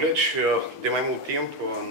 colegi, de mai mult timp în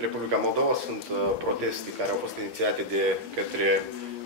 Republica Moldova sunt proteste care au fost inițiate de către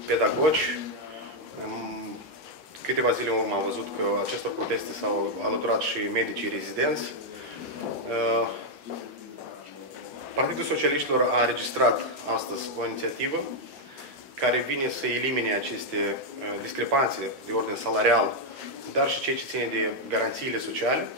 pedagogi. În câteva zile urmă am văzut că acestor proteste s-au alăturat și medicii rezidenți. Partidul Socialiștilor a înregistrat astăzi o inițiativă care vine să elimine aceste discrepanțe de ordine salarial, dar și ceea ce ține de garanțiile sociale.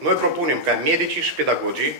Noi propunem ca medicii și pedagogii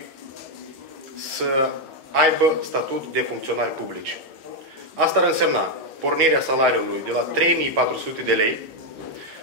să aibă statut de funcționari publici. Asta ar însemna pornirea salariului de la 3400 de lei.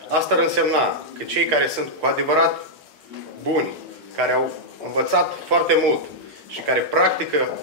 Asta ar însemna că cei care sunt cu adevărat buni, care au învățat foarte mult și care practică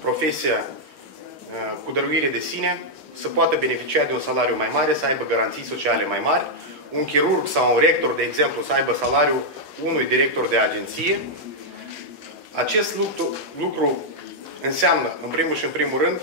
profesia uh, cu dăruire de sine, să poată beneficia de un salariu mai mare, să aibă garanții sociale mai mari, un chirurg sau un rector, de exemplu, să aibă salariul unui director de agenție. Acest lucru, lucru înseamnă, în primul și în primul rând,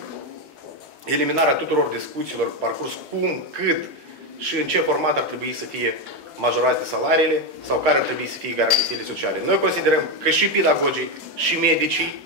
eliminarea tuturor discuțiilor parcurs cum, cât și în ce format ar trebui să fie majorate salariile sau care ar trebui să fie garanțiile sociale. Noi considerăm că și pedagogii și medicii,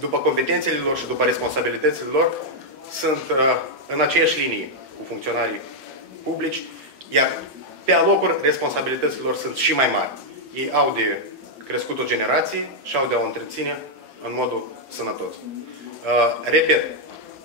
după competențele lor și după responsabilitățile lor, sunt uh, în aceeași linie cu funcționarii publici, iar pe alocuri responsabilitățile lor sunt și mai mari. Ei au de crescut o generație și au de a o întreține în modul sănătos. Uh, repet,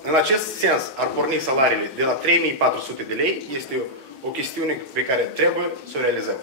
în acest sens, ar porni salariile de la 3400 de lei, este o, o chestiune pe care trebuie să o realizăm.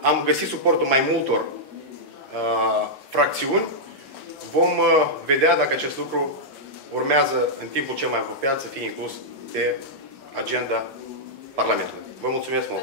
Am găsit suportul mai multor uh, fracțiuni. Vom uh, vedea dacă acest lucru urmează în timpul cel mai apropiat să fie inclus pe agenda Parlamentului. Vă mulțumesc mult!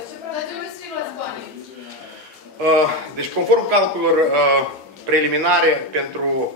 Uh, deci, conform calculelor uh, preliminare pentru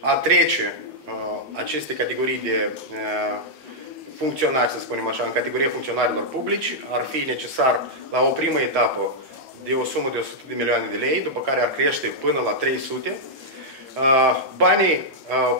a trece uh, aceste categorii de funcționari, să spunem așa, în categoria funcționarilor publici, ar fi necesar la o primă etapă de o sumă de 100 de milioane de lei, după care ar crește până la 300. Banii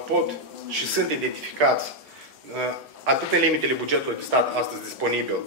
pot și sunt identificați atât în limitele bugetului de stat astăzi disponibil,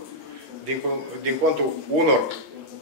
din, din contul unor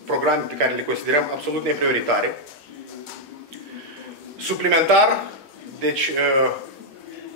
programe pe care le considerăm absolut neprioritare. Suplimentar, deci uh,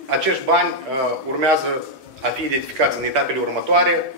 acești bani uh, urmează a fi identificați în etapele următoare,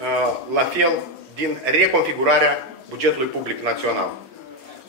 uh, la fel din reconfigurarea bugetului public național.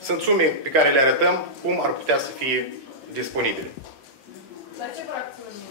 Sunt sume pe care le arătăm cum ar putea să fie disponibile. La ce fracțiuni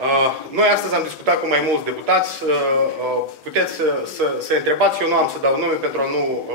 Uh, noi astăzi am discutat cu mai mulți deputați. Uh, uh, puteți să, să, să întrebați, eu nu am să dau nume pentru a nu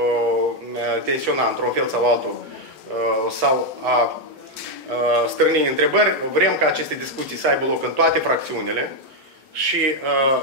tensiona într-un fel sau altul sau a strâni întrebări. Vrem ca aceste discuții să aibă loc în toate fracțiunile și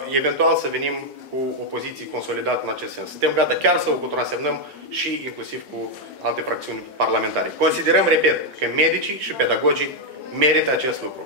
eventual să venim cu o poziție consolidată în acest sens. Suntem gata chiar să o contrasemnăm și inclusiv cu alte fracțiuni parlamentare. Considerăm, repet, că medicii și pedagogii merită acest lucru.